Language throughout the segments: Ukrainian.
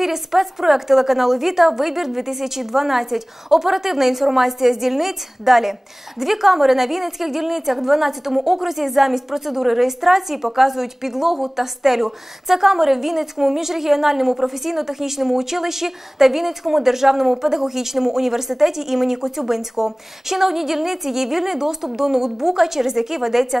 ефірі спецпроект телеканалу Віта Вибір 2012 Оперативна інформація з дільниць. Далі дві камери на Вінницьких дільницях в 12-му окрузі замість процедури реєстрації показують підлогу та стелю. Це камери в Вінницькому міжрегіональному професійно-технічному училищі та Вінницькому державному педагогічному університеті імені Коцюбинського. Ще на одній дільниці є вільний доступ до ноутбука, через який ведеться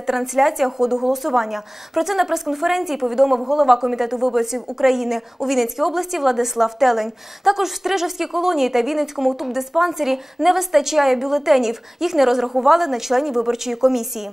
трансляція ходу голосування. Про це на прес-конференції повідомив голова комітету виборців України у Вінницькій області Владислав Телень. Також в Стрижевській колонії та Вінницькому тубдиспансері не вистачає бюлетенів. Їх не розрахували на членів виборчої комісії.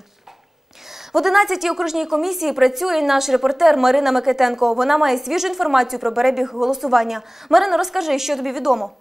В 11-й окружній комісії працює наш репортер Марина Микитенко. Вона має свіжу інформацію про перебіг голосування. Марина, розкажи, що тобі відомо.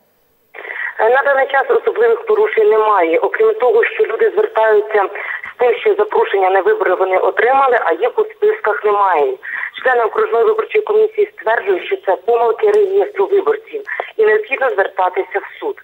На даний час особливих порушень немає. Окрім того, що люди звертаються з тим, що запрошення на вибори вони отримали, а їх у списках немає. Члени окружної виборчої комісії стверджують, що це помилки реєстру виборців і необхідно звертатися в суд.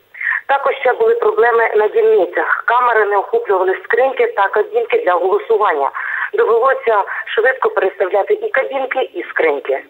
Також ще були проблеми на дільницях. Камери не охоплювали скриньки та кабінки для голосування. Довелося швидко переставляти і кабінки, і скриньки.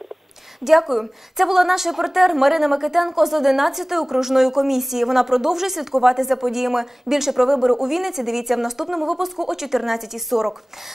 Дякую. Це була наш репортер Марина Микитенко з 11-ї окружної комісії. Вона продовжує слідкувати за подіями. Більше про вибори у Вінниці дивіться в наступному випуску о 14.40.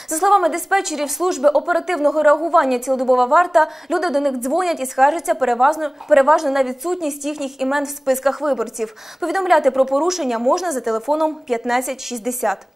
За словами диспетчерів служби оперативного реагування цілодобова варта, люди до них дзвонять і скаржаться переважно, переважно на відсутність їхніх імен в списках виборців. Повідомляти про порушення можна за телефоном 1560.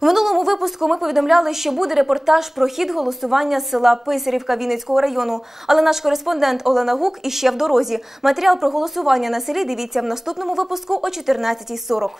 В минулому випуску ми повідомляли, що буде репортаж про хід голосування села Писарівка Вінницького району. Але наш кореспондент Олена Гук іще в дорозі. Матеріал про голосування на селі дивіться в наступному випуску о 14.40.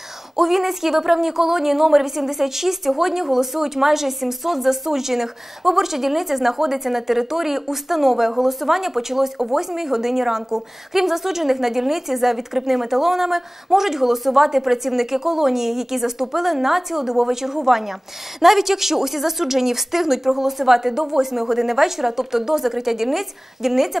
У Вінницькій виправній колонії номер 86 сьогодні голосують майже 700 засуджених. Виборча дільниця знаходиться на території установи. Голосування почалось о 8 годині ранку. Крім засуджених на дільниці за відкрипними талонами, можуть голосувати працівники колонії, які заступили на цілодобове чергування. Навіть якщо усі засуджені встигнуть проголосувати до 8 години вечора, тобто до закриття дільниць, дільниця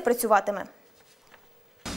працюватиме.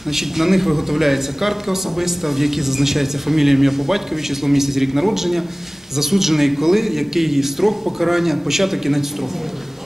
Значить, на них виготовляється картка особиста, в якій зазначається фамілія, ім'я по батькові, число місяць, рік народження, засуджений коли, який її строк покарання, початок кінець строку.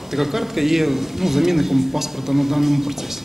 Така картка є ну, замінником паспорта на даному процесі.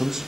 Швидше.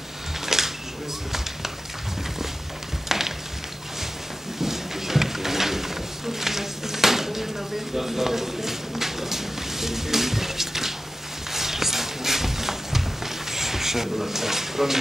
Ще. Кроме.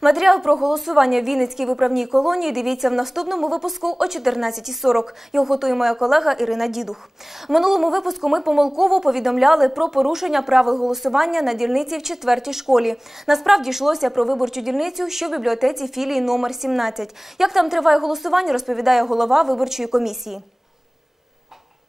Матеріал про голосування в Вінницькій виправній колонії дивіться в наступному випуску о 14.40. Його готує моя колега Ірина Дідух. В минулому випуску ми помилково повідомляли про порушення правил голосування на дільниці в четвертій школі. Насправді йшлося про виборчу дільницю, що в бібліотеці філії номер 17. Як там триває голосування, розповідає голова виборчої комісії.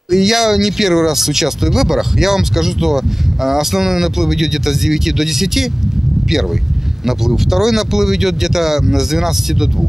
Я не первый раз участвую в выборах. Я вам скажу, что а, основной наплыв идет где-то с 9 до 10, первый Наплыв. Второй наплыв идет где-то с 12 до 2.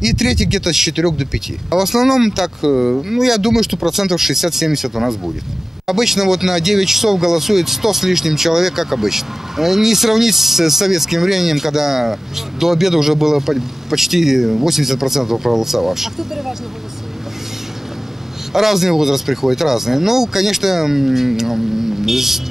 И третий где-то с 4 до 5. А в основном так, э, ну я думаю, что процентов 60-70 у нас будет. Обычно вот на 9 часов голосует 100 с лишним человек, как обычно. Э, Не сравнить с советским временем, когда до обеда уже было по- почти 80% проголосовавших. Хто переважно голосує? Разный возраст приходит, разный. Ну, конечно,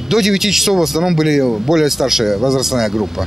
до 9 часов в основном были более старшая возрастная группа.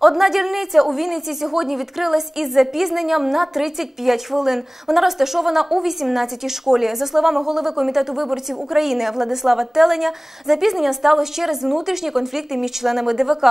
Одна дільниця у Вінниці сьогодні відкрилась із запізненням на 35 хвилин. Вона розташована у 18-й школі. За словами голови комітету виборців України Владислава Теленя, запізнення сталося через внутрішні конфлікти між членами ДВК.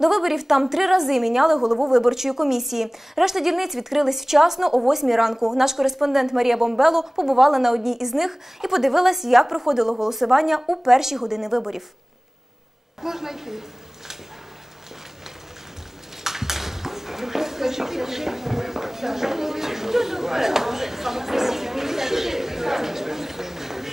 До виборів там три рази міняли голову виборчої комісії. Решта дільниць відкрились вчасно о 8 ранку. Наш кореспондент Марія Бомбело побувала на одній із них і подивилась, як проходило голосування у перші години виборів. Можна йти.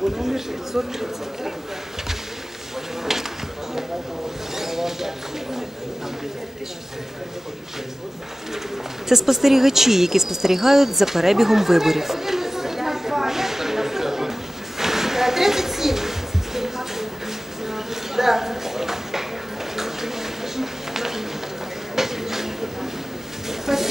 533. Це спостерігачі, які спостерігають за перебігом виборів. Да.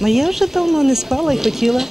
Ну я вже давно не спала і хотіла,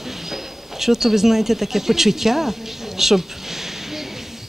то ви знаєте, таке почуття, щоб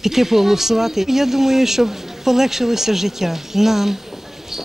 піти поголосувати. Я думаю, щоб полегшилося життя нам,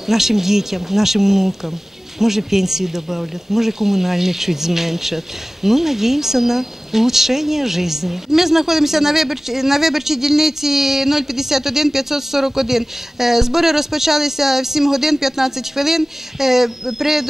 нашим дітям, нашим внукам. Може, пенсію додавлять, може комунальні чуть зменшать. Ну, надіємося на улучшення життя. Ми знаходимося на виборчій, на виборчій дільниці 051 541. Е, Збори розпочалися в 7 годин 15 хвилин. Е, При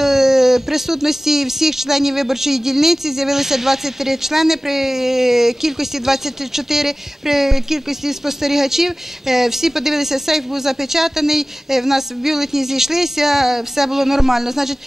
присутності всіх членів виборчої дільниці з'явилося 23 члени при кількості 24, при кількості спостерігачів. Е, Всі подивилися, сейф був запечатаний, в нас бюлетні зійшлися, все було нормально. Значить,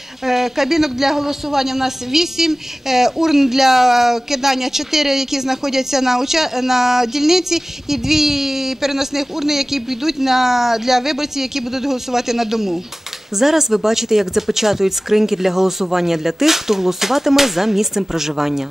кабінок для голосування в нас 8, е, урн для кидання 4, які знаходяться на, на дільниці, і дві переносних урни, які підуть на, для виборців, які будуть голосувати на дому. Зараз ви бачите, як запечатують скриньки для голосування для тих, хто голосуватиме за місцем проживання.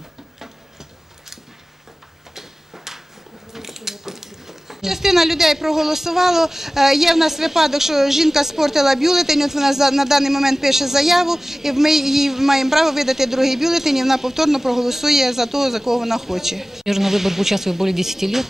Частина людей проголосувало. Е, Є в нас випадок, що жінка спортила бюлетень. От вона за- на даний момент пише заяву, і ми їй маємо право видати другий бюлетень, і вона повторно проголосує за того, за кого вона хоче. Я уже на выборах участвую более 10 лет,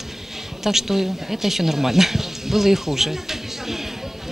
так что это еще нормально. Было и хуже.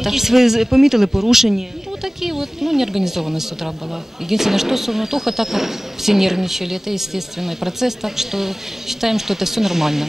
Так Якісь ви з- помітили порушення? Ну, такие вот, ну, неорганизованность с утра была. Единственное, что суматоха, так как все нервничали, это естественный процесс, так что считаем, что это все нормально.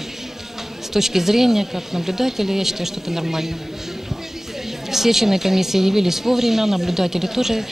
С точки зрения, как наблюдателя, я считаю, что это нормально. Все члены комиссии явились вовремя, наблюдатели тоже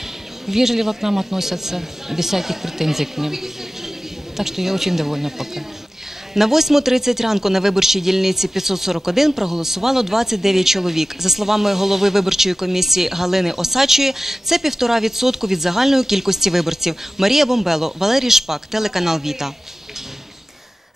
вежливо к нам относятся, без всяких претензий к ним. Так что я очень довольна пока. На 8.30 ранку на виборчій дільниці 541 проголосувало 29 чоловік. За словами голови виборчої комісії Галини Осачої, це півтора відсотку від загальної кількості виборців. Марія Бомбело, Валерій Шпак, телеканал Віта.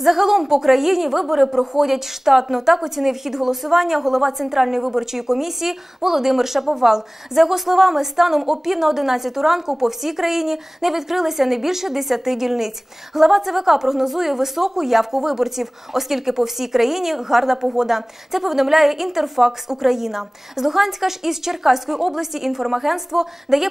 Загалом по країні вибори проходять штатно. Так оцінив хід голосування голова Центральної виборчої комісії Володимир Шаповал. За його словами, станом о пів на одинадцяту ранку по всій країні не відкрилися не більше 10 дільниць. Глава ЦВК прогнозує високу явку виборців, оскільки по всій країні гарна погода. Це повідомляє Інтерфакс Україна. З Луганська ж із Черкаської області інформагентство дає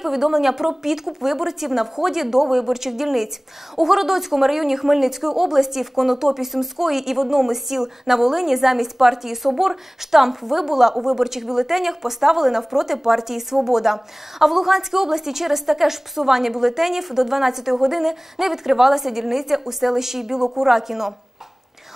повідомлення про підкуп виборців на вході до виборчих дільниць. У Городоцькому районі Хмельницької області в Конотопі Сумської і в одному з сіл на Волині замість партії Собор штамп вибула у виборчих бюлетенях поставили навпроти партії Свобода. А в Луганській області через таке ж псування бюлетенів до 12-ї години не відкривалася дільниця у селищі Білокуракіно.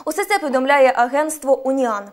Усе це повідомляє агентство Уніан.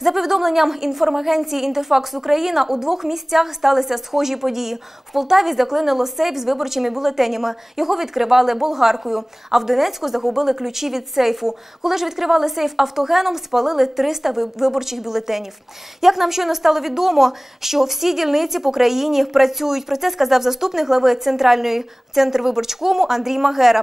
За повідомленням інформагенції Інтерфакс Україна у двох місцях сталися схожі події. В Полтаві заклинило сейф з виборчими бюлетенями. Його відкривали болгаркою. А в Донецьку загубили ключі від сейфу. Коли ж відкривали сейф автогеном, спалили 300 виборчих бюлетенів. Як нам щойно стало відомо, що всі дільниці по країні працюють. Про це сказав заступник глави центральної центрвиборчкому Андрій Магера.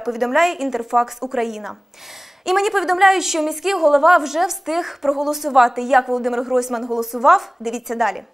Повідомляє Інтерфакс Україна. І мені повідомляють, що міський голова вже встиг проголосувати. Як Володимир Гройсман голосував, дивіться далі.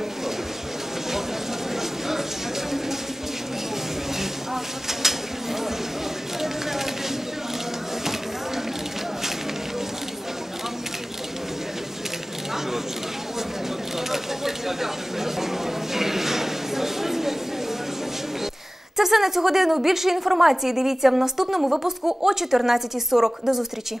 Це все на цю годину. Більше інформації дивіться в наступному випуску о 14.40. До зустрічі.